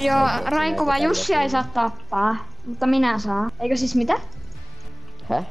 Joo, Raikuva Jussi ei saa tappaa, mutta minä saan. Eikö siis mitä? Häh?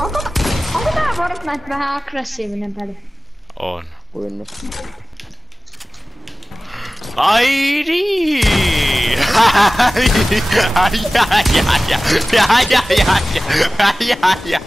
Onko, onko tää Fortnite vähän aggressiivinen peli? On. Kuin Ai niin! Ai, ai, ai, ai, ai, ai, ai, ai, ai.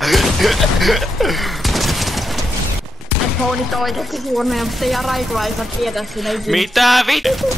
Et hoidit oikeesti huonoja, mutta ja Raikuva ei saa tietää siinä ikinä. Mitä vittu?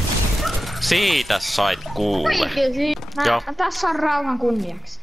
Siitä sait kuule. Oikeesti. Mä, Joo. tässä on rauhan kunniaksi.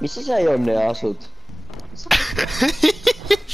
Missä sä Jonne asut?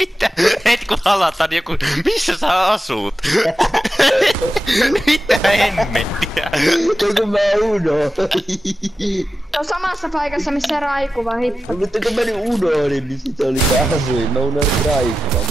Mitä? Et kun alataan joku... Missä sä asut? Mitä hemmettiä? Kun mä unohdin. No samassa paikassa, missä Raikuva hippa. No, mutta kun mä nyt unohdin, niin sit oli tää asuin. Mä unohdin Raikuvan.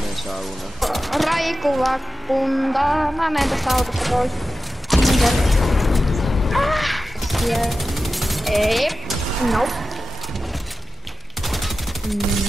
Mä en saa unohtaa. Raikuva kunta. Mä menen tästä autosta pois. Ah, siellä. Ei. Nope.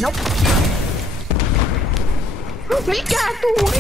Nope. Mikä tuuri?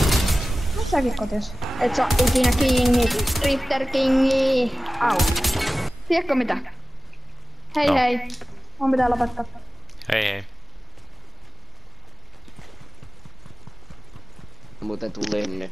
Missäkin kotis? Et saa ikinä kingi. Drifter kingi. Au. Tiedätkö mitä? Hei No. hei. Mun pitää lopettaa. Hei hei. Muuten tulin nyt.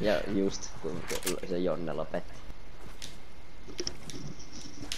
Ja just kun se Jonne lopetti.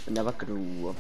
Mennään vaikka ruoan.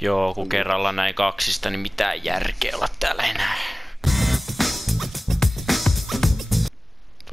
Joo, kun kerralla näin kaksista, niin mitään järkeä olla täällä enää.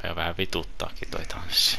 Voi vähän vituttaakin toi tanssi.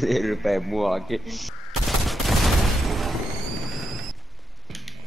Hirveä muakin.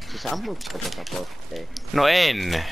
Siis ammutko tota botteja? No en.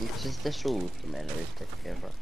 Miksi se sitten suutti meille yhtäkkiä vaan?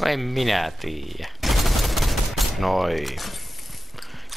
No en minä tiedä. Noi.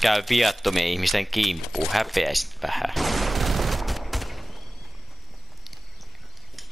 Käy viattomien ihmisten kimppuun, häpeäisit vähän.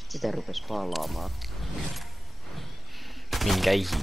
Sitä rupes palaamaan. Minkä ihme.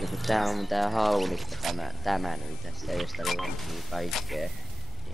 Ja kun tää on tää haulikko tämä, tämä nyt tästä, josta lonkii kaikkea.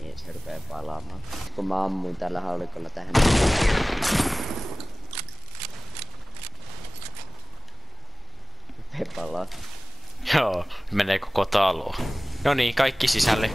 Niin se rupee palaamaan. Kun mä ammuin tällä haulikolla tähän. Rupee palaa. Joo, menee koko talo. No niin, kaikki sisälle.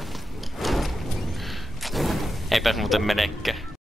Eipäs muuten menekään.